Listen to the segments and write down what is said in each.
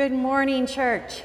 Good morning, church.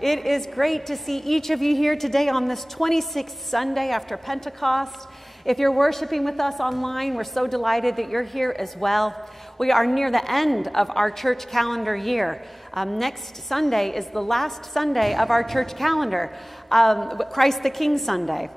It is great to see each of you here today on this 26th Sunday after Pentecost. If you're worshiping with us online, we're so delighted that you're here as well. We are near the end of our church calendar year. Um, next Sunday is the last Sunday of our church calendar, um, Christ the King Sunday.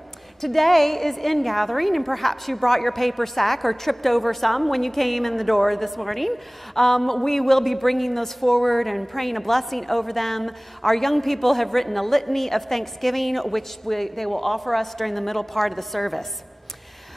Today is in gathering, and perhaps you brought your paper sack or tripped over some when you came in the door this morning. Um, we will be bringing those forward and praying a blessing over them. Our young people have written a litany of thanksgiving, which we, they will offer us during the middle part of the service.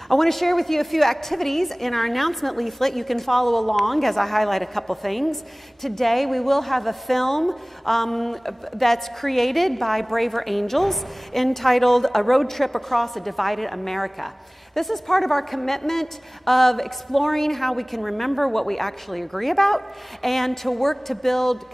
I want to share with you a few activities in our announcement leaflet. You can follow along as I highlight a couple things. Today, we will have a film um, that's created by Braver Angels entitled A Road Trip Across a Divided America. This is part of our commitment of exploring how we can remember what we actually agree about and to work to build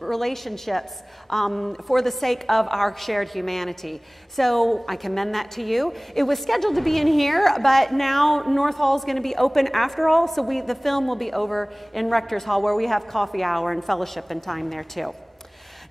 relationships um, for the sake of our shared humanity. So I commend that to you. It was scheduled to be in here, but now North Hall is going to be open after all, so we, the film will be over in Rector's Hall where we have coffee hour and fellowship and time there too.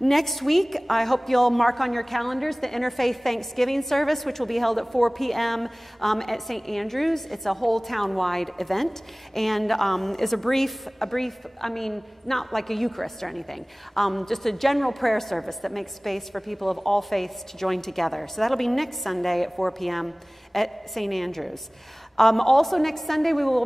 Next week, I hope you'll mark on your calendars the Interfaith Thanksgiving service, which will be held at 4 p.m. Um, at St. Andrews. It's a whole town-wide event, and um, is a brief, a brief. I mean, not like a Eucharist or anything, um, just a general prayer service that makes space for people of all faiths to join together. So that'll be next Sunday at 4 p.m. at St. Andrews. Um, also, next Sunday we will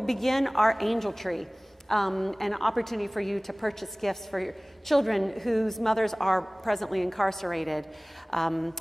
begin our Angel Tree um, an opportunity for you to purchase gifts for your children whose mothers are presently incarcerated. Um,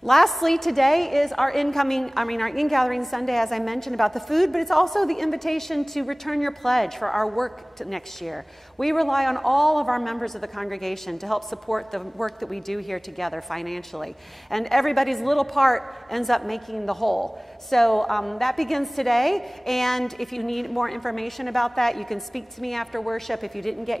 Lastly, today is our incoming, I mean, our in gathering Sunday, as I mentioned about the food, but it's also the invitation to return your pledge for our work next year. We rely on all of our members of the congregation to help support the work that we do here together financially. And everybody's little part ends up making the whole. So um, that begins today. And if you need more information about that, you can speak to me after worship. If you didn't get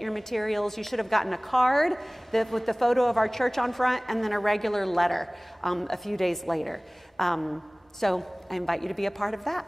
your materials, you should have gotten a card with the photo of our church on front and then a regular letter um, a few days later. Um, so I invite you to be a part of that.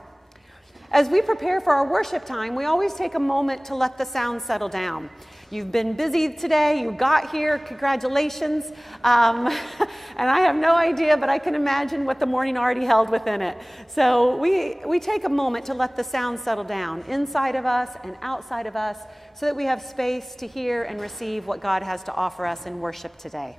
As we prepare for our worship time, we always take a moment to let the sound settle down. You've been busy today, you got here, congratulations. Um, and I have no idea, but I can imagine what the morning already held within it. So we, we take a moment to let the sound settle down inside of us and outside of us so that we have space to hear and receive what God has to offer us in worship today.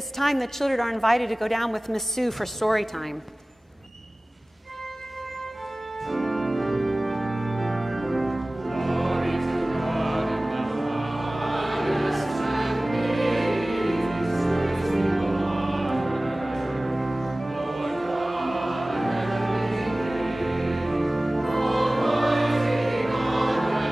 this time, the children are invited to go down with Miss Sue for story time.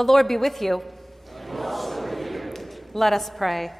The Lord be with you. Let us pray.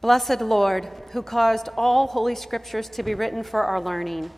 Blessed Lord, who caused all holy scriptures to be written for our learning,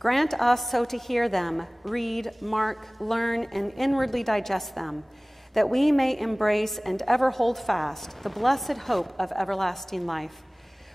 grant us so to hear them, read, mark, learn, and inwardly digest them, that we may embrace and ever hold fast the blessed hope of everlasting life,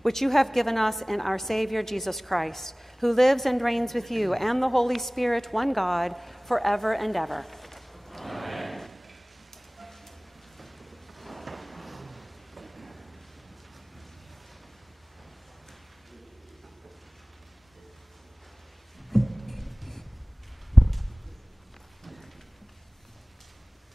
which you have given us in our Savior Jesus Christ, who lives and reigns with you and the Holy Spirit, one God, forever and ever.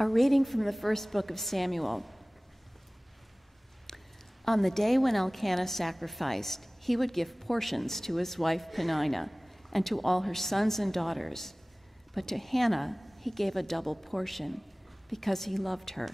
A reading from the first book of Samuel. On the day when Elkanah sacrificed, he would give portions to his wife Peninnah and to all her sons and daughters. But to Hannah he gave a double portion because he loved her,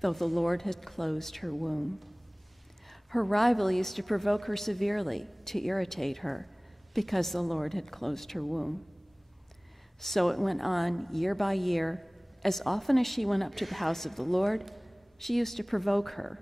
though the Lord had closed her womb. Her rival used to provoke her severely to irritate her because the Lord had closed her womb. So it went on year by year as often as she went up to the house of the Lord, she used to provoke her.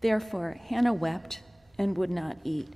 Therefore, Hannah wept and would not eat.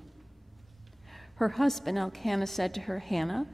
Her husband Elkanah said to her, Hannah,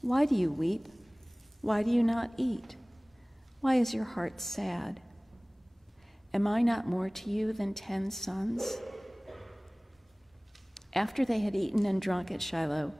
why do you weep? Why do you not eat? Why is your heart sad? Am I not more to you than ten sons? After they had eaten and drunk at Shiloh,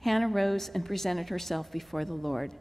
Hannah rose and presented herself before the Lord.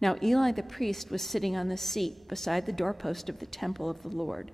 Now Eli the priest was sitting on the seat beside the doorpost of the temple of the Lord.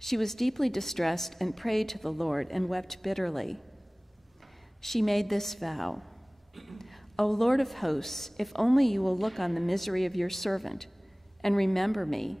She was deeply distressed and prayed to the Lord and wept bitterly. She made this vow O Lord of hosts, if only you will look on the misery of your servant and remember me,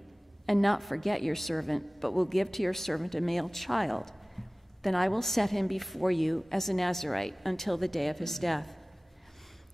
and not forget your servant, but will give to your servant a male child, then I will set him before you as a Nazarite until the day of his death.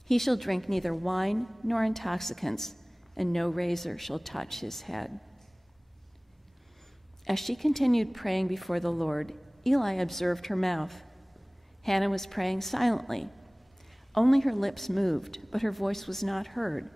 He shall drink neither wine nor intoxicants, and no razor shall touch his head. As she continued praying before the Lord, Eli observed her mouth. Hannah was praying silently. Only her lips moved, but her voice was not heard.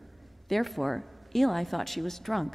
Therefore, Eli thought she was drunk.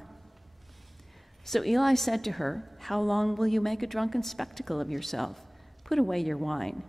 So Eli said to her, How long will you make a drunken spectacle of yourself? Put away your wine.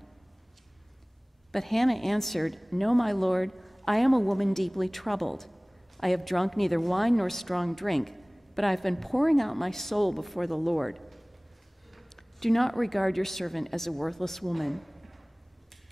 But Hannah answered, No, my Lord, I am a woman deeply troubled. I have drunk neither wine nor strong drink, but I have been pouring out my soul before the Lord. Do not regard your servant as a worthless woman,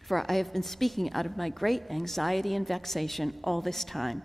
for I have been speaking out of my great anxiety and vexation all this time.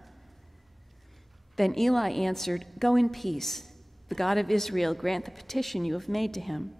Then Eli answered, Go in peace. The God of Israel grant the petition you have made to him.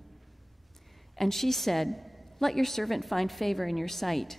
And she said, Let your servant find favor in your sight.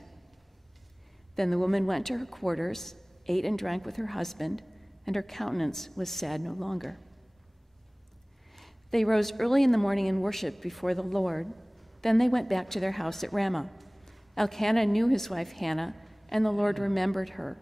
Then the woman went to her quarters, ate and drank with her husband, and her countenance was sad no longer. They rose early in the morning and worshiped before the Lord. Then they went back to their house at Ramah. Elkanah knew his wife Hannah, and the Lord remembered her.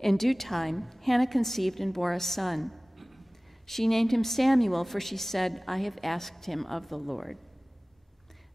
In due time, Hannah conceived and bore a son. She named him Samuel, for she said, I have asked him of the Lord.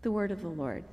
The word of the Lord.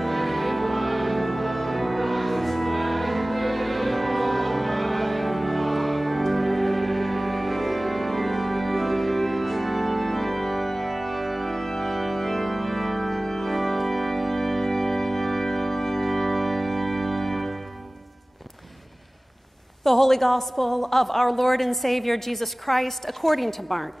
The Holy Gospel of our Lord and Savior Jesus Christ according to Mark.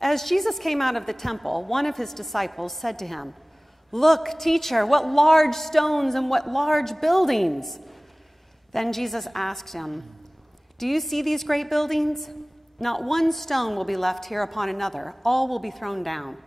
As Jesus came out of the temple, one of his disciples said to him, Look, teacher, what large stones and what large buildings. Then Jesus asked him, Do you see these great buildings? Not one stone will be left here upon another, all will be thrown down.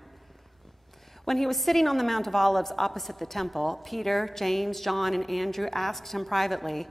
When he was sitting on the Mount of Olives opposite the temple, Peter, James, John, and Andrew asked him privately,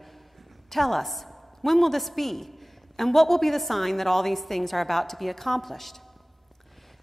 Tell us, when will this be? And what will be the sign that all these things are about to be accomplished?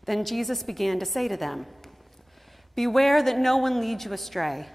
Then Jesus began to say to them, Beware that no one leads you astray.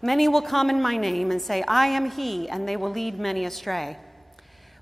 Many will come in my name and say, I am he, and they will lead many astray.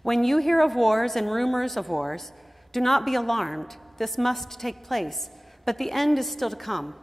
When you hear of wars and rumors of wars, do not be alarmed. This must take place but the end is still to come.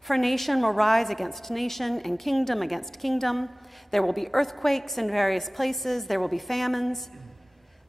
For nation will rise against nation, and kingdom against kingdom. There will be earthquakes in various places, there will be famines.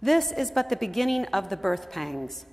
This is but the beginning of the birth pangs.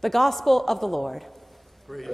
The Gospel of the Lord. Praise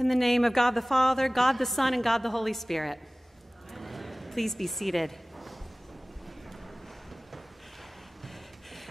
In the name of God the Father, God the Son, and God the Holy Spirit. Please be seated.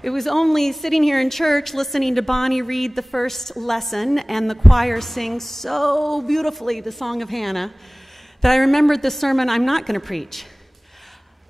It was only sitting here in church listening to Bonnie read the first lesson and the choir sing so beautifully the Song of Hannah that I remembered the sermon I'm not going to preach.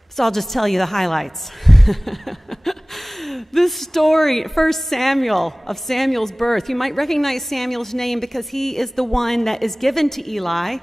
So I'll just tell you the highlights. this story, First Samuel, of Samuel's birth. You might recognize Samuel's name because he is the one that is given to Eli,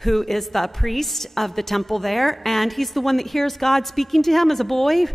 who is the priest of the temple there, and he's the one that hears God speaking to him as a boy.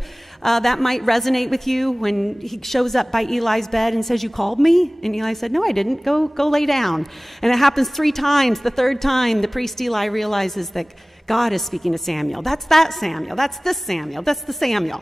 Uh, that might resonate with you when he shows up by Eli's bed and says, "You called me," and Eli said, "No, I didn't. Go, go lay down." And it happens three times. The third time, the priest Eli realizes that God is speaking to Samuel. That's that Samuel. That's this Samuel. That's the Samuel.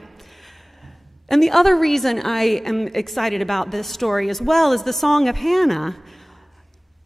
And the other reason I am excited about this story as well is the Song of Hannah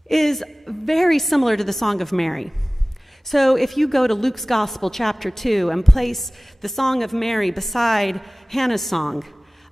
is very similar to the Song of Mary. So if you go to Luke's Gospel, chapter 2, and place the Song of Mary beside Hannah's song,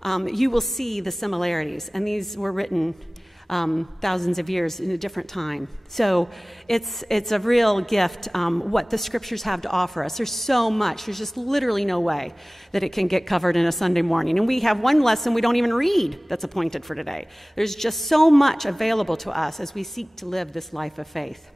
um, you will see the similarities. And these were written um, thousands of years in a different time. So it's, it's a real gift um, what the scriptures have to offer us. There's so much. There's just literally no way that it can get covered in a Sunday morning. And we have one lesson we don't even read that's appointed for today. There's just so much available to us as we seek to live this life of faith.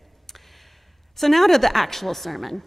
So now to the actual sermon.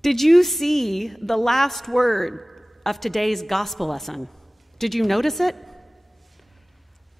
Did you see the last word of today's gospel lesson? Did you notice it?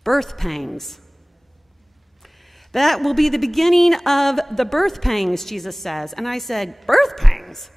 Birth pangs. That will be the beginning of the birth pangs, Jesus says. And I said, Birth pangs?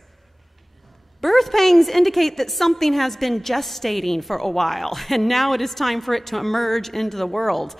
Birth pangs indicate that something has been gestating for a while, and now it is time for it to emerge into the world.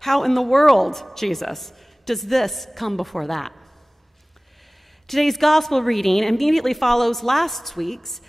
How in the world, Jesus, does this come before that? Today's gospel reading immediately follows last week's.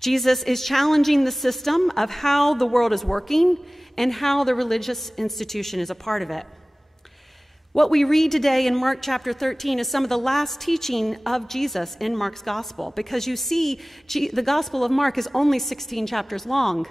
Jesus is challenging the system of how the world is working and how the religious institution is a part of it. What we read today in Mark chapter 13 is some of the last teaching of Jesus in Mark's gospel, because you see, the gospel of Mark is only 16 chapters long.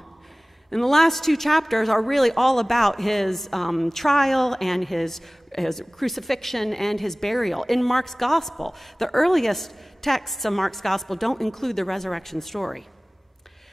And the last two chapters are really all about his um, trial and his, his crucifixion and his burial in Mark's gospel. The earliest texts of Mark's gospel don't include the resurrection story.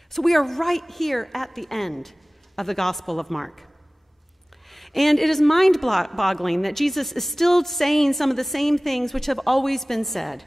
So we are right here at the end of the Gospel of Mark. And it is mind boggling that Jesus is still saying some of the same things which have always been said.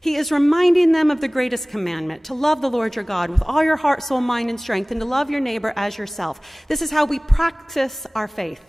He is reminding them of the greatest commandment to love the Lord your God with all your heart, soul, mind, and strength, and to love your neighbor as yourself. This is how we practice our faith.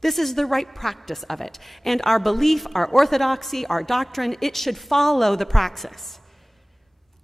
This is the right practice of it. And our belief, our orthodoxy, our doctrine, it should follow the praxis.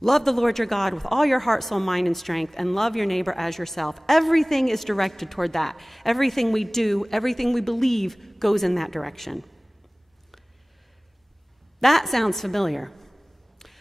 Love the Lord your God with all your heart, soul, mind, and strength, and love your neighbor as yourself. Everything is directed toward that. Everything we do, everything we believe goes in that direction. That sounds familiar.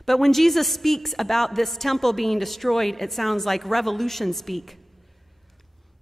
But when Jesus speaks about this temple being destroyed, it sounds like revolution speak.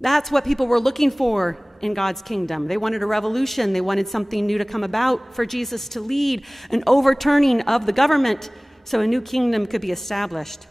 That's what people were looking for in God's kingdom. They wanted a revolution, they wanted something new to come about, for Jesus to lead an overturning of the government so a new kingdom could be established.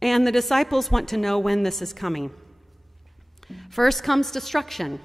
And the disciples want to know when this is coming. First comes destruction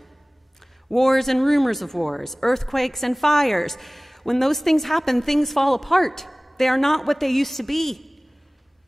wars and rumors of wars, earthquakes and fires. When those things happen, things fall apart. They are not what they used to be.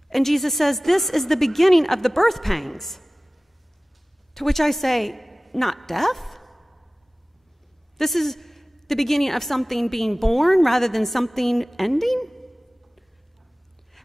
And Jesus says, This is the beginning of the birth pangs. To which I say, Not death? This is the beginning of something being born rather than something ending?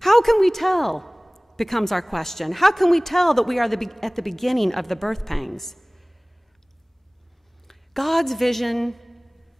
How can we tell? Becomes our question. How can we tell that we are the at the beginning of the birth pangs? God's vision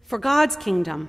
for God's kingdom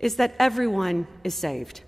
is that everyone is saved.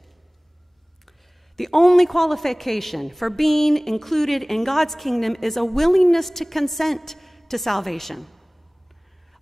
The only qualification for being included in God's kingdom is a willingness to consent to salvation,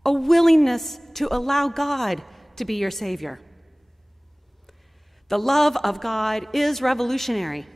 a willingness to allow God to be your Savior. The love of God is revolutionary.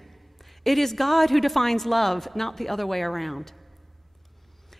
It is God who defines love, not the other way around.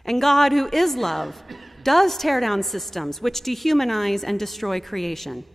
And God, who is love, does tear down systems which dehumanize and destroy creation.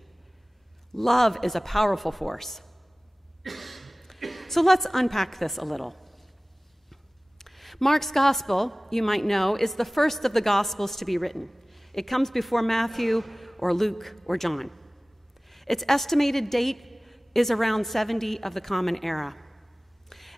Love is a powerful force. So let's unpack this a little. Mark's gospel, you might know, is the first of the gospels to be written. It comes before Matthew or Luke or John. Its estimated date is around 70 of the Common Era.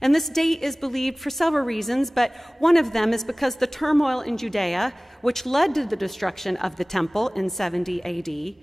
And this date is believed for several reasons, but one of them is because the turmoil in Judea, which led to the destruction of the temple in 70 AD,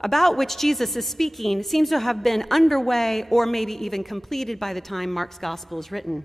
about which Jesus is speaking, seems to have been underway or maybe even completed by the time Mark's gospel is written.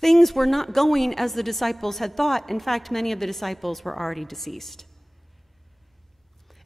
Things were not going as the disciples had thought. In fact, many of the disciples were already deceased.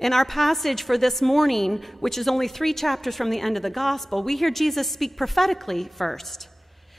In our passage for this morning, which is only three chapters from the end of the gospel, we hear Jesus speak prophetically first.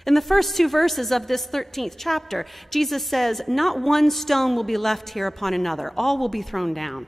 In the first two verses of this 13th chapter, Jesus says, Not one stone will be left here upon another, all will be thrown down.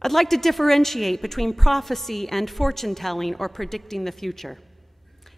I'd like to differentiate between prophecy and fortune telling or predicting the future,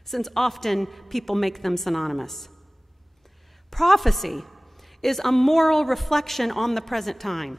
since often people make them synonymous. Prophecy is a moral reflection on the present time.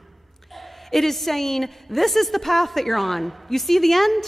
It is saying, This is the path that you're on. You see the end?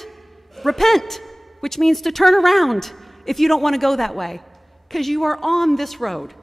Repent, which means to turn around if you don't want to go that way, because you are on this road.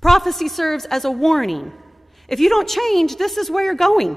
Prophecy serves as a warning. If you don't change, this is where you're going.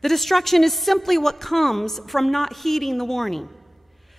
The destruction is simply what comes from not heeding the warning.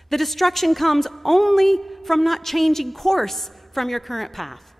The destruction comes only from not changing course from your current path.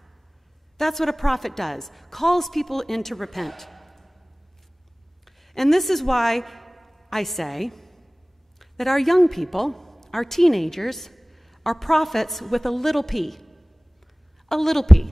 That's what a prophet does, calls people in to repent. And this is why I say that our young people, our teenagers, are prophets with a little p. A little p.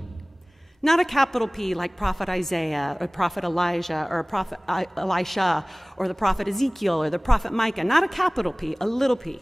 Not a capital P like Prophet Isaiah or Prophet Elijah or Prophet Elisha or the Prophet Ezekiel or the Prophet Micah. Not a capital P, a little p.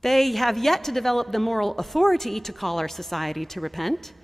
They have yet to develop the moral authority to call our society to repent,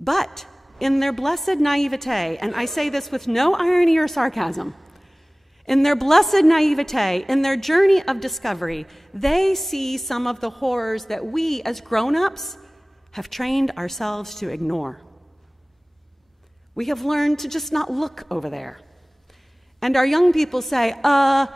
but in their blessed naivete, and I say this with no irony or sarcasm, in their blessed naivete, in their journey of discovery, they see some of the horrors that we as grown ups have trained ourselves to ignore. We have learned to just not look over there. And our young people say, uh,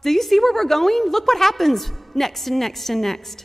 do you see where we're going? Look what happens next and next and next.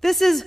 This is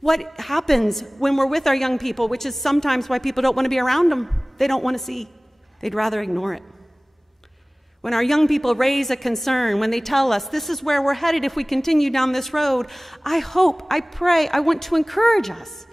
what happens when we're with our young people, which is sometimes why people don't want to be around them. They don't want to see, they'd rather ignore it. When our young people raise a concern, when they tell us this is where we're headed if we continue down this road, I hope, I pray, I want to encourage us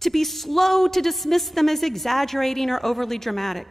to be slow to dismiss them as exaggerating or overly dramatic.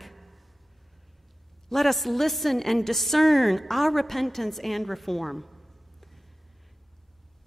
Let us listen and discern our repentance and reform.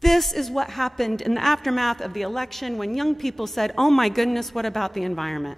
This is what happened in the aftermath of the election when young people said, Oh my goodness, what about the environment?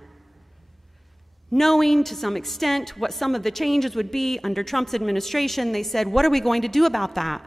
Knowing to some extent what some of the changes would be under Trump's administration, they said, What are we going to do about that?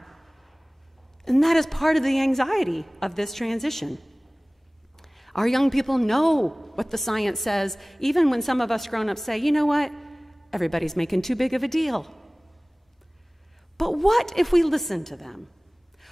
And that is part of the anxiety of this transition. Our young people know what the science says, even when some of us grown ups say, you know what, everybody's making too big of a deal. But what if we listen to them?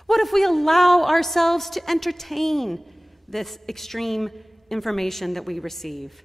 What if we allow ourselves to entertain this extreme information that we receive?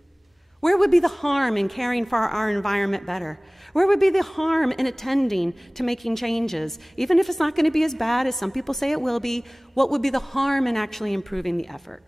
Where would be the harm in caring for our environment better? Where would be the harm in attending to making changes? Even if it's not going to be as bad as some people say it will be, what would be the harm in actually improving the effort?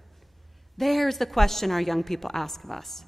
There's the question our young people ask of us.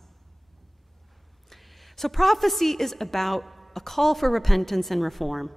So, prophecy is about a call for repentance and reform.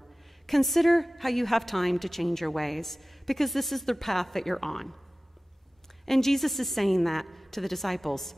Consider how you have time to change your ways, because this is the path that you're on. And Jesus is saying that to the disciples.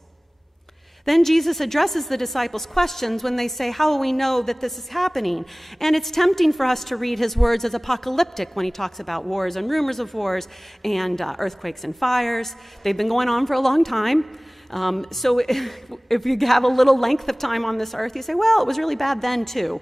Then Jesus addresses the disciples' questions when they say, How will we know that this is happening? And it's tempting for us to read his words as apocalyptic when he talks about wars and rumors of wars and uh, earthquakes and fires. They've been going on for a long time. Um, so if, if you have a little length of time on this earth, you say, Well, it was really bad then too.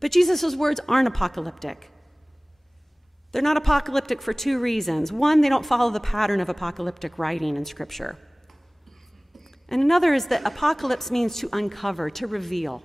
But Jesus' words aren't apocalyptic. They're not apocalyptic for two reasons. One, they don't follow the pattern of apocalyptic writing in Scripture. And another is that apocalypse means to uncover, to reveal.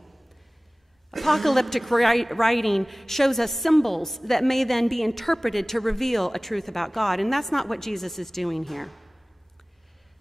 Apocalyptic writing shows us symbols that may then be interpreted to reveal a truth about God, and that's not what Jesus is doing here.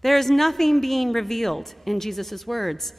There is nothing being revealed in Jesus' words,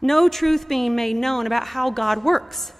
no truth being made known about how God works.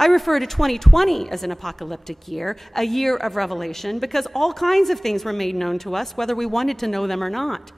I refer to 2020 as an apocalyptic year, a year of revelation, because all kinds of things were made known to us, whether we wanted to know them or not.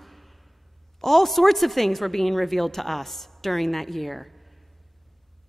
All sorts of things were being revealed to us during that year.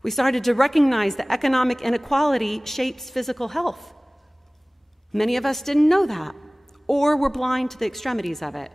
We started to recognize that economic inequality shapes physical health. Many of us didn't know that, or were blind to the extremities of it.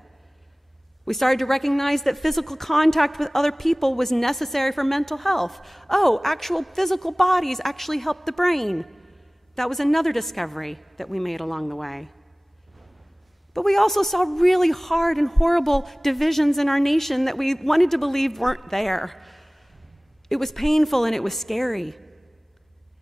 We started to recognize that physical contact with other people was necessary for mental health. Oh, actual physical bodies actually help the brain. That was another discovery that we made along the way. But we also saw really hard and horrible divisions in our nation that we wanted to believe weren't there. It was painful and it was scary.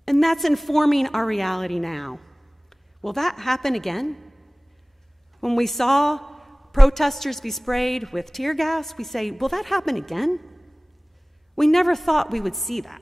And that's informing our reality now. Will that happen again? When we saw protesters be sprayed with tear gas, we say, Will that happen again? We never thought we would see that.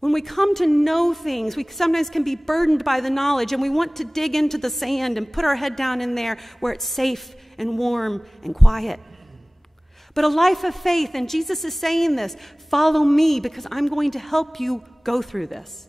When we come to know things, we sometimes can be burdened by the knowledge and we want to dig into the sand and put our head down in there where it's safe and warm and quiet. But a life of faith, and Jesus is saying this follow me because I'm going to help you go through this.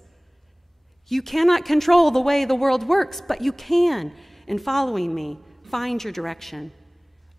You cannot control the way the world works, but you can, in following me, find your direction,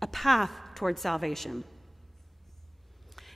a path towards salvation.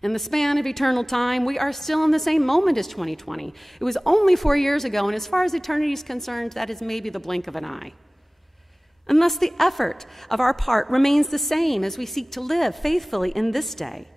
In the span of eternal time, we are still in the same moment as 2020. It was only four years ago, and as far as eternity is concerned, that is maybe the blink of an eye. Unless the effort of our part remains the same as we seek to live faithfully in this day.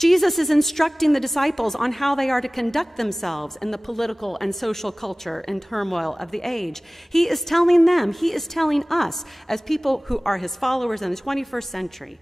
Jesus is instructing the disciples on how they are to conduct themselves in the political and social culture and turmoil of the age. He is telling them, he is telling us, as people who are his followers in the 21st century,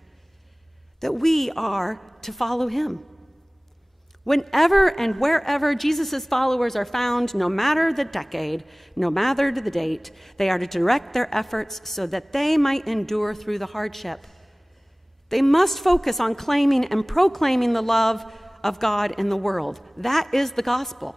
that we are to follow him. Whenever and wherever Jesus' followers are found, no matter the decade, no matter the date, they are to direct their efforts so that they might endure through the hardship. They must focus on claiming and proclaiming the love of God in the world. That is the gospel.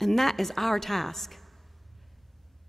And that is our task.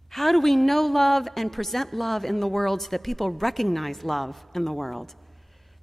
How do we know love and present love in the world so that people recognize love in the world?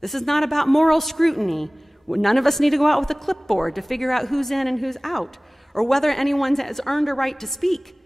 This is not about moral scrutiny. None of us need to go out with a clipboard to figure out who's in and who's out, or whether anyone has earned a right to speak.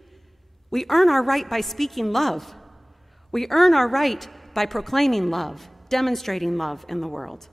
We earn our right by speaking love. We earn our right by proclaiming love, demonstrating love in the world.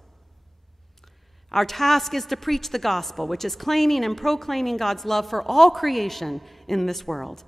Our task is to preach the gospel, which is claiming and proclaiming God's love for all creation in this world.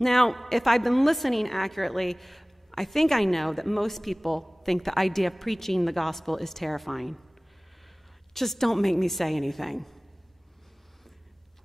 Now, if I've been listening accurately, I think I know that most people think the idea of preaching the gospel is terrifying. Just don't make me say anything.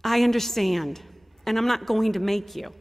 I understand, and I'm not going to make you.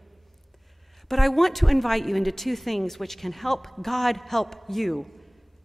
But I want to invite you into two things which can help God help you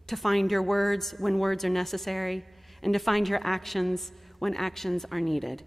to find your words when words are necessary, and to find your actions when actions are needed.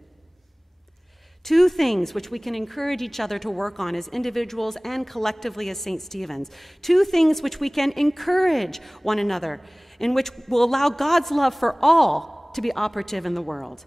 Two things which we can encourage each other to work on as individuals and collectively as St. Stephen's. Two things which we can encourage one another, in which will allow God's love for all to be operative in the world.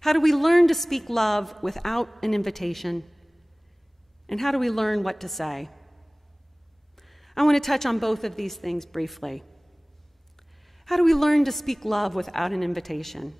How do we learn to speak love without an invitation? And how do we learn what to say? I want to touch on both of these things briefly. How do we learn to speak love without an invitation?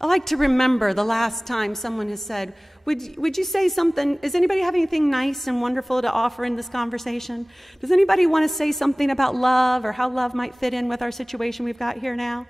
I like to remember the last time someone has said, would, would you say something? Does anybody have anything nice and wonderful to offer in this conversation? Does anybody want to say something about love or how love might fit in with our situation we've got here now?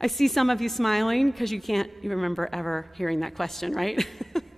I see some of you smiling because you can't remember ever hearing that question, right?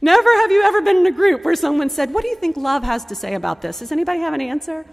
Never have you ever been in a group where someone said, What do you think love has to say about this? Does anybody have an answer?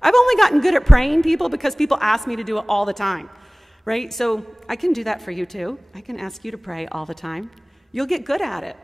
I've only gotten good at praying people because people ask me to do it all the time right? So I can do that for you too. I can ask you to pray all the time. You'll get good at it.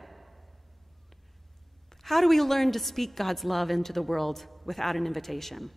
How do we learn to speak God's love into the world without an invitation?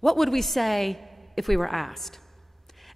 What would we say if we were asked?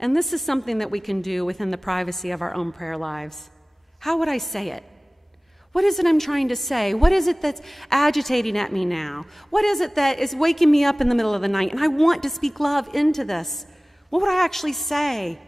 And this is something that we can do within the privacy of our own prayer lives. How would I say it? What is it I'm trying to say? What is it that's agitating at me now? What is it that is waking me up in the middle of the night? And I want to speak love into this. What would I actually say?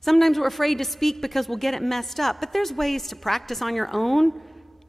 Sometimes we're afraid to speak because we'll get it messed up, but there's ways to practice on your own,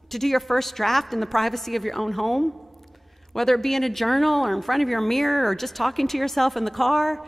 to do your first draft in the privacy of your own home, whether it be in a journal or in front of your mirror or just talking to yourself in the car.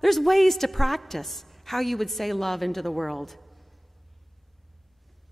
There's ways to practice how you would say love into the world.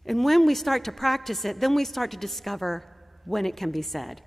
And when we start to practice it, then we start to discover when it can be said.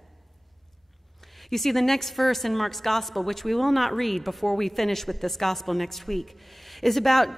You see, the next verse in Mark's gospel, which we will not read before we finish with this gospel next week, is about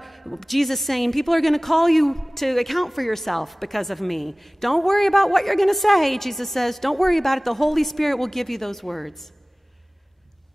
Jesus saying, People are going to call you to account for yourself because of me. Don't worry about what you're going to say, Jesus says. Don't worry about it. The Holy Spirit will give you those words.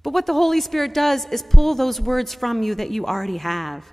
But what the Holy Spirit does is pull those words from you that you already have.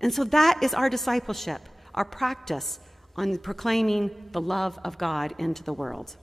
And so that is our discipleship, our practice on proclaiming the love of God into the world.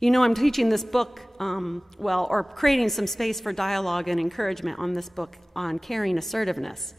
You know, I'm teaching this book, um, well, or creating some space for dialogue and encouragement on this book on caring assertiveness.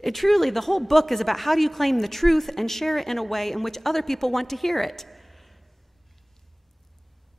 It truly, the whole book is about how do you claim the truth and share it in a way in which other people want to hear it.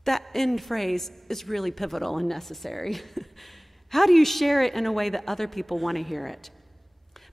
That end phrase is really pivotal and necessary. how do you share it in a way that other people want to hear it?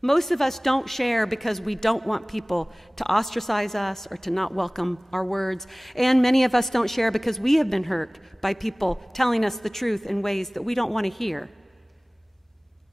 Most of us don't share because we don't want people to ostracize us or to not welcome our words. And many of us don't share because we have been hurt by people telling us the truth in ways that we don't want to hear.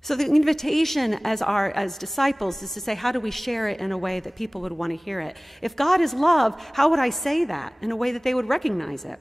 So the invitation as our as disciples is to say how do we share it in a way that people would want to hear it? If God is love, how would I say that in a way that they would recognize it?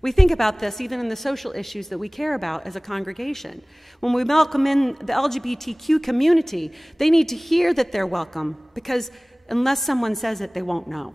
We think about this even in the social issues that we care about as a congregation. When we welcome in the LGBTQ community, they need to hear that they're welcome because unless someone says it, they won't know.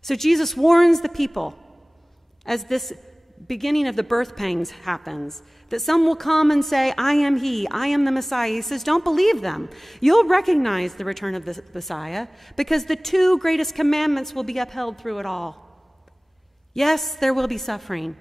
So Jesus warns the people as this beginning of the birth pangs happens that some will come and say, I am he, I am the Messiah. He says, Don't believe them. You'll recognize the return of the Messiah because the two greatest commandments will be upheld through it all. Yes, there will be suffering,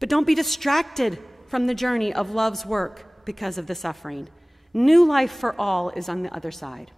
but don't be distracted from the journey of love's work because of the suffering. New life for all is on the other side.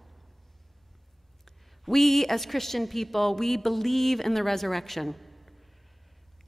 We, as Christian people, we believe in the resurrection.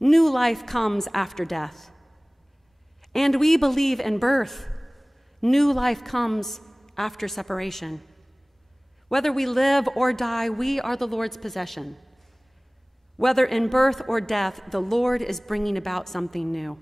New life comes after death. And we believe in birth. New life comes after separation. Whether we live or die, we are the Lord's possession. Whether in birth or death, the Lord is bringing about something new.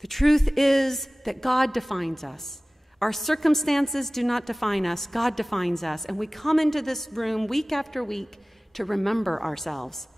The truth is that God defines us. Our circumstances do not define us, God defines us. And we come into this room week after week to remember ourselves.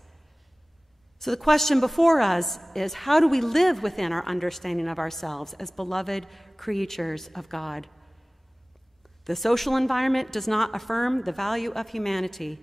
So the question before us is how do we live within our understanding of ourselves as beloved creatures of God? The social environment does not affirm the value of humanity.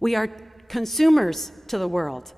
We are consumers to the world.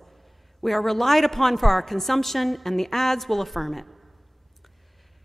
We are relied upon for our consumption, and the ads will affirm it.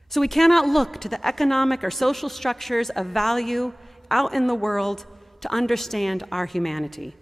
So we cannot look to the economic or social structures of value out in the world to understand our humanity.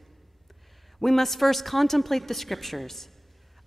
We must first contemplate the scriptures,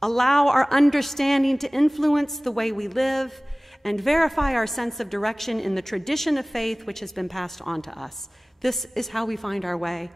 allow our understanding to influence the way we live, and verify our sense of direction in the tradition of faith which has been passed on to us. This is how we find our way.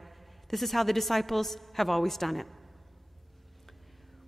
This is how the disciples have always done it.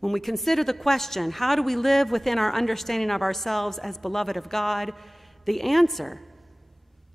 When we consider the question, how do we live within our understanding of ourselves as beloved of God? The answer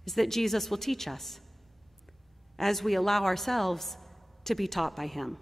is that Jesus will teach us as we allow ourselves to be taught by Him.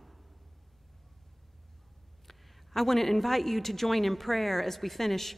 I want to invite you to join in prayer as we finish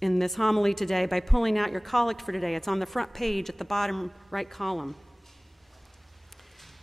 in this homily today by pulling out your collect for today. It's on the front page at the bottom right column.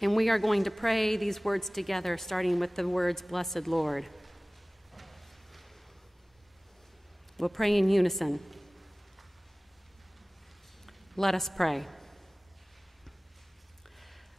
And we are going to pray these words together, starting with the words, Blessed Lord. We'll pray in unison. Let us pray.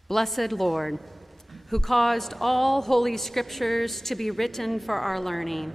Blessed Lord, who caused all holy scriptures to be written for our learning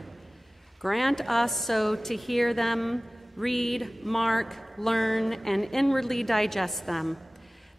Grant us so to hear them, read, mark, learn, and inwardly digest them,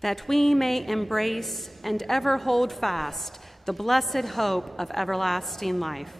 that we may embrace and ever hold fast the blessed hope of everlasting life,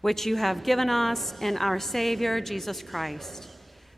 which you have given us in our Savior Jesus Christ,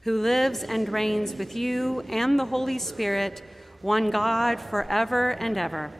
who lives and reigns with you and the Holy Spirit, one God, forever and ever.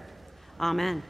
Amen.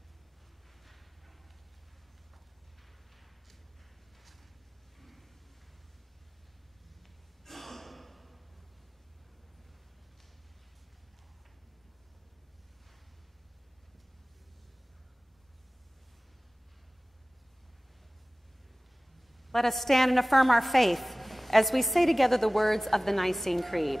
Let us stand and affirm our faith as we say together the words of the Nicene Creed.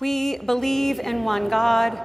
We believe in one God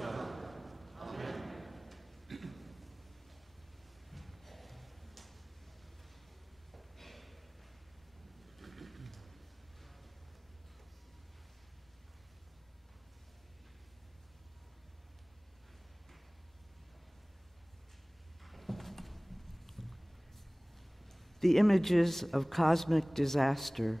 The images of cosmic disaster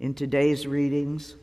in today's readings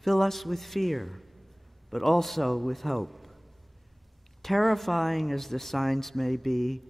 fill us with fear, but also with hope. Terrifying as the signs may be,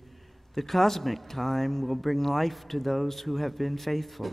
the cosmic time will bring life to those who have been faithful,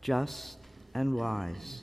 just, and wise.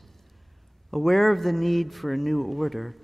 Aware of the need for a new order,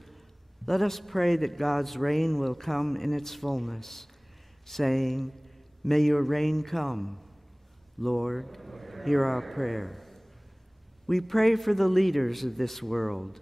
let us pray that God's reign will come in its fullness, saying, May your reign come. Lord, hear our prayer. We pray for the leaders of this world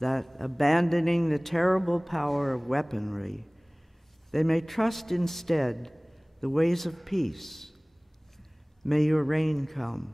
that, abandoning the terrible power of weaponry, they may trust instead the ways of peace. May your reign come.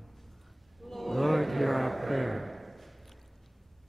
Lord, hear our prayer.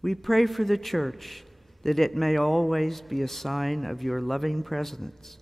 We pray for the church that it may always be a sign of your loving presence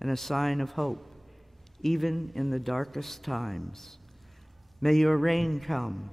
and a sign of hope, even in the darkest times. May your reign come.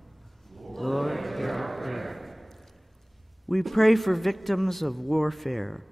Lord, hear our prayer. We pray for victims of warfare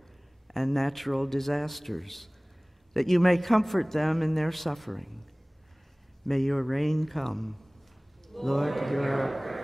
and natural disasters, that you may comfort them in their suffering. May your reign come. Lord, hear our prayer.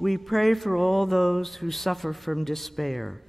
We pray for all those who suffer from despair,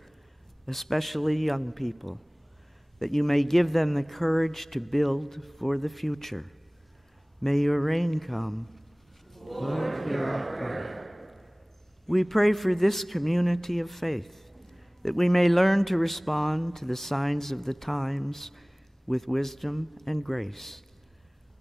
especially young people, that you may give them the courage to build for the future. May your reign come. Lord, hear our prayer. We pray for this community of faith, that we may learn to respond to the signs of the times with wisdom and grace.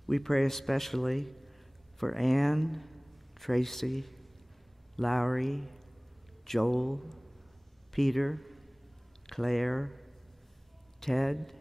We pray especially for Anne, Tracy, Lowry, Joel, Peter, Claire, Ted,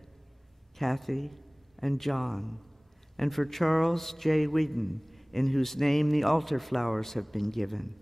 Kathy, and John, and for Charles J. Whedon, in whose name the altar flowers have been given.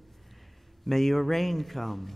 May your reign come.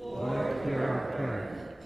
Lord, hear our prayer.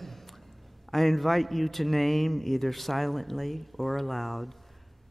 I invite you to name, either silently or aloud,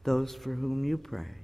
those for whom you pray.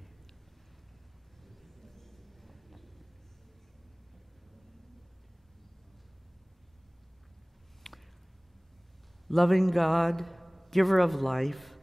Loving God, giver of life,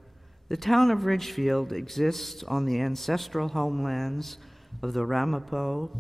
the town of Ridgefield exists on the ancestral homelands of the Ramapo,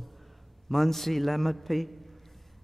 Munsee Lenape,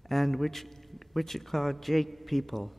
and Wich- Wichita Jake people.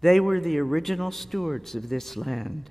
They were the original stewards of this land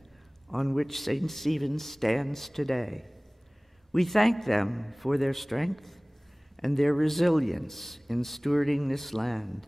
on which St. Stephen stands today. We thank them for their strength and their resilience in stewarding this land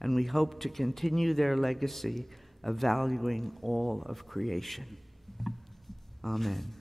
and we hope to continue their legacy of valuing all of creation. Amen.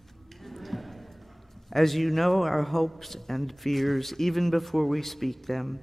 As you know our hopes and fears even before we speak them,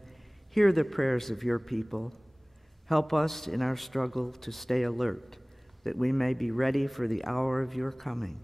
hear the prayers of your people. Help us in our struggle to stay alert, that we may be ready for the hour of your coming.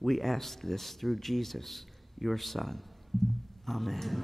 We ask this through Jesus, your Son. Amen.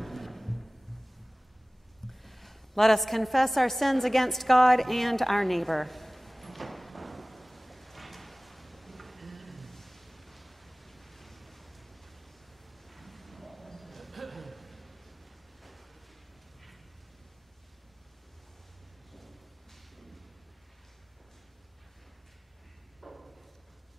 Let us confess our sins against God and our neighbor.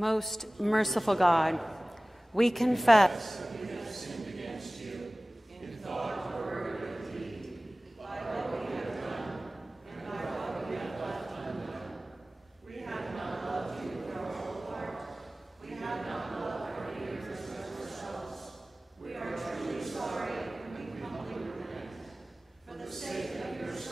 Most merciful God, we confess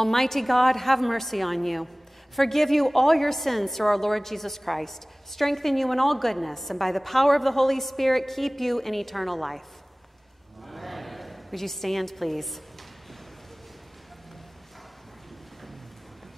Almighty God, have mercy on you. Forgive you all your sins through our Lord Jesus Christ. Strengthen you in all goodness, and by the power of the Holy Spirit, keep you in eternal life. Amen. Would you stand, please?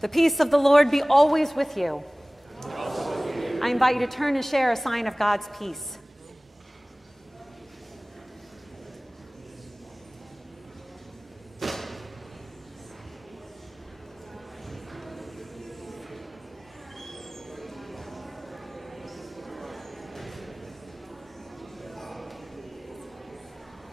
The peace of the Lord be always with you. I invite you to turn and share a sign of God's peace.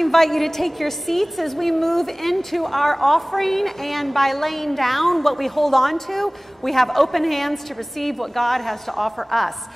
Invite you to take your seats as we move into our offering. And by laying down what we hold on to, we have open hands to receive what God has to offer us.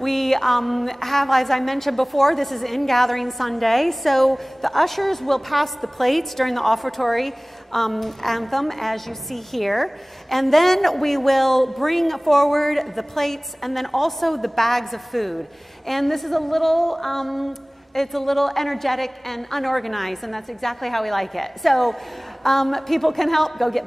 We um, have, as I mentioned before, this is in Gathering Sunday. So the ushers will pass the plates during the offertory um, anthem, as you see here. And then we will bring forward the plates and then also the bags of food. And this is a little. Um, it's a little energetic and unorganized, and that's exactly how we like it. So, um, people can help go get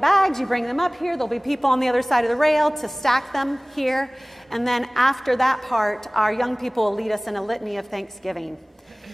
bags. You bring them up here. There'll be people on the other side of the rail to stack them here. And then after that part, our young people will lead us in a litany of thanksgiving.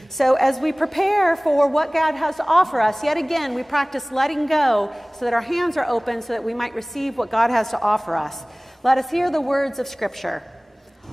So, as we prepare for what God has to offer us, yet again, we practice letting go so that our hands are open so that we might receive what God has to offer us. Let us hear the words of Scripture.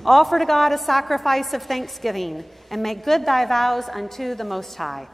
Offer to God a sacrifice of thanksgiving, and make good thy vows unto the Most High.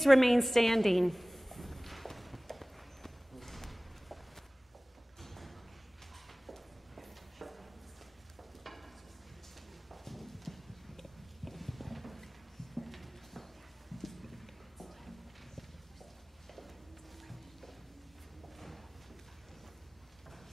Please remain standing.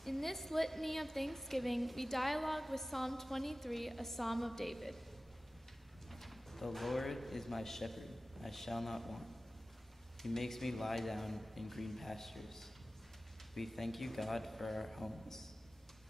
In this litany of thanksgiving, we dialogue with Psalm 23, a psalm of David. The Lord is my shepherd, I shall not want. He makes me lie down in green pastures. We thank you, God, for our homes,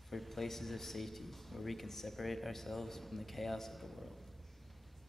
for places of safety where we can separate ourselves from the chaos of the world.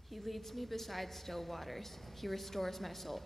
He leads me beside still waters. He restores my soul.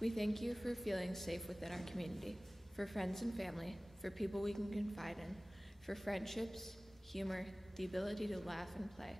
We thank you for feeling safe within our community, for friends and family, for people we can confide in, for friendships, humor, the ability to laugh and play.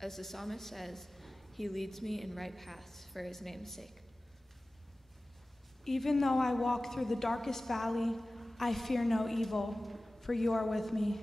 As the psalmist says, He leads me in right paths for His name's sake. Even though I walk through the darkest valley, I fear no evil, for you are with me.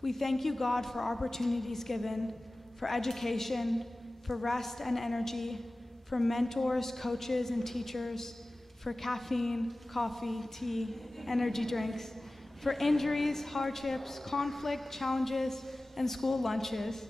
We thank you, God, for opportunities given, for education, for rest and energy, for mentors, coaches, and teachers, for caffeine, coffee, tea, energy drinks, for injuries, hardships, conflict, challenges, and school lunches,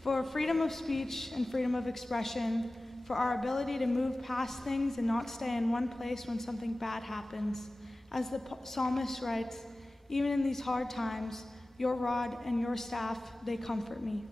for freedom of speech and freedom of expression, for our ability to move past things and not stay in one place when something bad happens. As the psalmist writes, even in these hard times, your rod and your staff, they comfort me.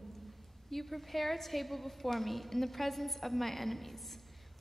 You prepare a table before me in the presence of my enemies.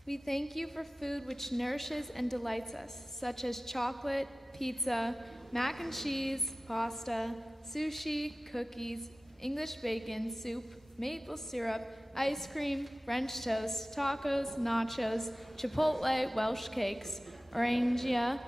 We thank you for food which nourishes and delights us, such as chocolate, pizza, mac and cheese, pasta, sushi, cookies, English bacon, soup, maple syrup, ice cream, French toast, tacos, nachos, Chipotle, Welsh cakes, orangia,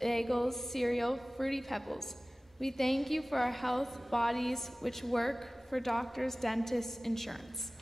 bagels, cereal, fruity pebbles. We thank you for our health, bodies, which work for doctors, dentists, insurance.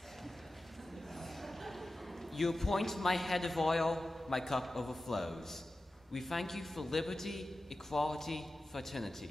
You appoint my head of oil, my cup overflows. We thank you for liberty, equality, fraternity.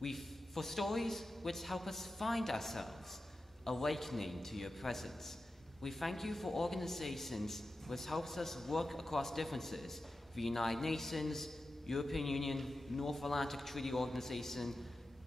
We for stories which help us find ourselves, awakening to your presence. We thank you for organizations which helps us work across differences, the United Nations, European Union, North Atlantic Treaty Organization,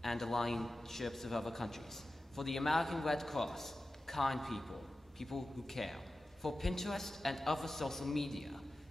and allianships of other countries. For the American Red Cross, kind people, people who care. For Pinterest and other social media,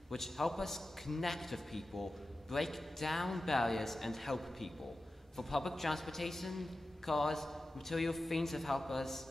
which help us connect with people, break down barriers, and help people. For public transportation, cars, material things that help us,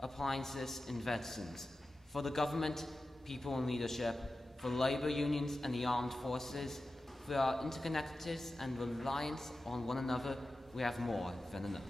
appliances, and inventions. For the government, people and leadership. For labor unions and the armed forces. For our interconnectedness and reliance on one another, we have more than enough.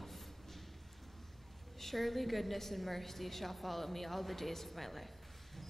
Surely goodness and mercy shall follow me all the days of my life.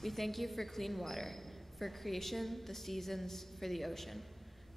We thank you for clean water, for creation, the seasons, for the ocean,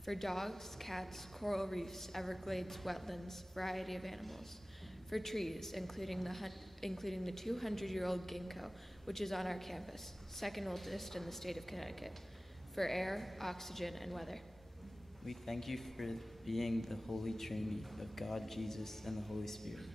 for dogs, cats, coral reefs, everglades, wetlands, variety of animals, for trees, including the, hun- including the 200 year old ginkgo, which is on our campus, second oldest in the state of Connecticut, for air, oxygen, and weather. We thank you for being the Holy Trinity of God, Jesus, and the Holy Spirit,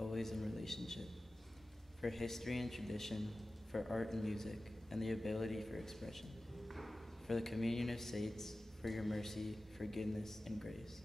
always in relationship. For history and tradition, for art and music, and the ability for expression. For the communion of saints, for your mercy, forgiveness, and grace.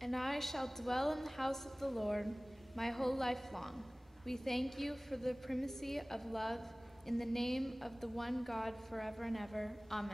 And I shall dwell in the house of the Lord my whole life long. We thank you for the primacy of love in the name of the one God forever and ever. Amen.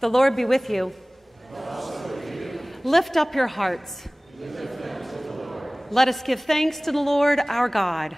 The Lord be with you. Lift up your hearts. Let us give thanks to the Lord our God.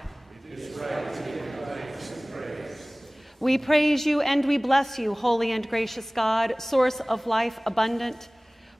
We praise you and we bless you, holy and gracious God, source of life abundant.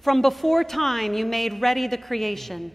From before time, you made ready the creation.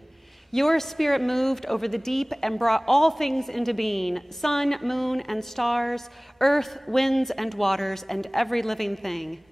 Your spirit moved over the deep and brought all things into being sun, moon, and stars, earth, winds, and waters, and every living thing.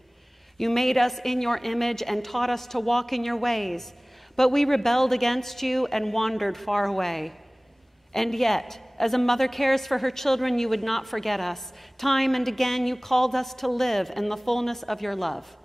You made us in your image and taught us to walk in your ways, but we rebelled against you and wandered far away. And yet, as a mother cares for her children, you would not forget us. Time and again, you called us to live in the fullness of your love.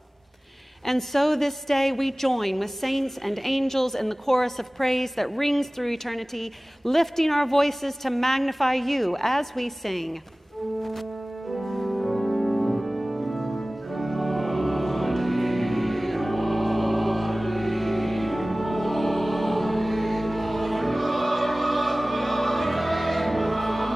And so this day we join with saints and angels in the chorus of praise that rings through eternity, lifting our voices to magnify you as we sing.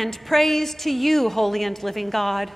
And praise to you, holy and living God,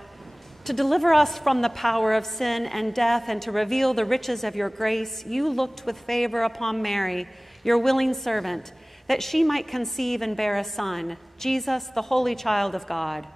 to deliver us from the power of sin and death and to reveal the riches of your grace. You looked with favor upon Mary, your willing servant, that she might conceive and bear a son, Jesus, the holy child of God.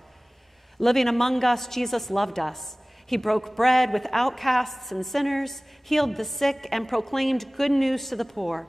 Living among us, Jesus loved us. He broke bread with outcasts and sinners, healed the sick, and proclaimed good news to the poor.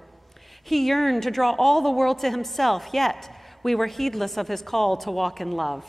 He yearned to draw all the world to himself, yet, we were heedless of his call to walk in love.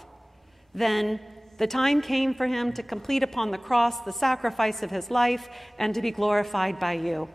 Then the time came for him to complete upon the cross the sacrifice of his life and to be glorified by you.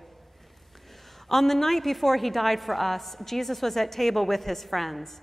On the night before he died for us, Jesus was at table with his friends.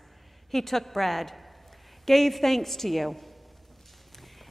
He took bread, gave thanks to you,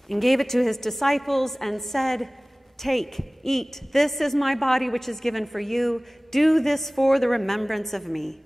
and gave it to his disciples and said, Take, eat. This is my body, which is given for you. Do this for the remembrance of me.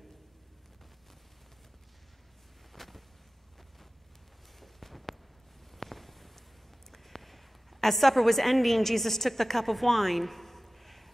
As supper was ending, Jesus took the cup of wine.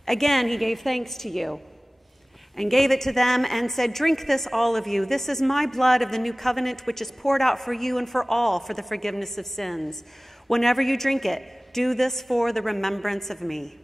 Again, he gave thanks to you and gave it to them and said, Drink this, all of you. This is my blood of the new covenant, which is poured out for you and for all for the forgiveness of sins. Whenever you drink it, do this for the remembrance of me.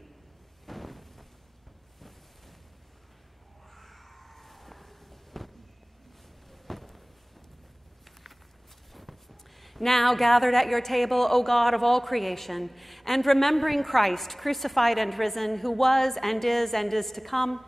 Now, gathered at your table, O God of all creation, and remembering Christ, crucified and risen, who was and is and is to come,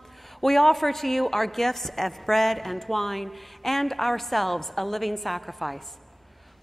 we offer to you our gifts of bread and wine, and ourselves a living sacrifice.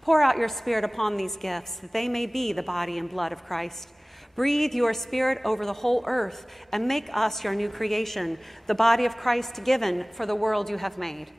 Pour out your Spirit upon these gifts, that they may be the body and blood of Christ. Breathe your Spirit over the whole earth, and make us your new creation, the body of Christ given for the world you have made.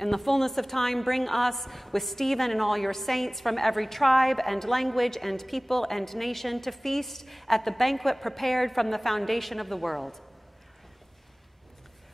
In the fullness of time, bring us with Stephen and all your saints from every tribe and language and people and nation to feast at the banquet prepared from the foundation of the world.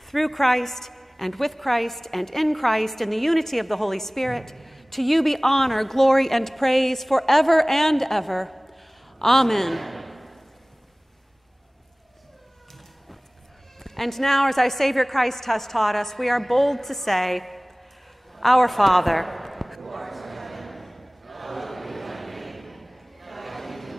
Through Christ and with Christ and in Christ, in the unity of the Holy Spirit, to you be honor, glory, and praise forever and ever. Amen. And now, as our Savior Christ has taught us, we are bold to say, Our Father,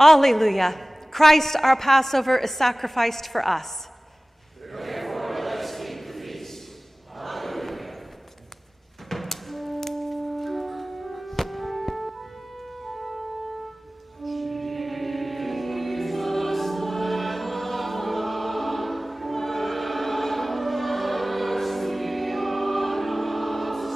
Alleluia. Christ, our Passover, is sacrificed for us.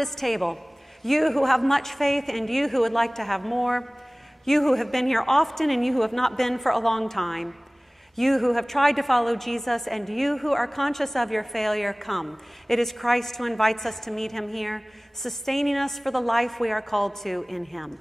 This table, you who have much faith and you who would like to have more, you who have been here often and you who have not been for a long time, you who have tried to follow Jesus and you who are conscious of your failure, come. It is Christ who invites us to meet him here, sustaining us for the life we are called to in him.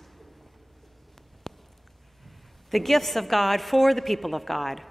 The gifts of God for the people of God.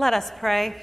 Let us pray.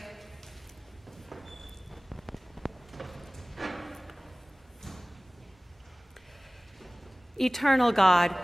Eternal God,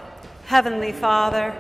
Heavenly Father,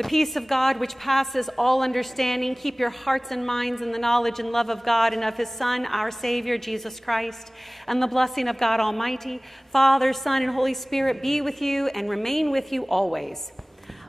The peace of God, which passes all understanding, keep your hearts and minds in the knowledge and love of God and of His Son, our Savior, Jesus Christ. And the blessing of God Almighty, Father, Son, and Holy Spirit be with you and remain with you always.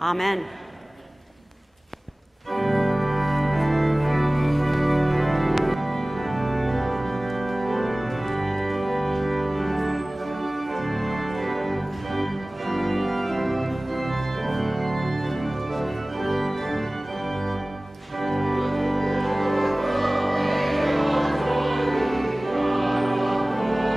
Amen.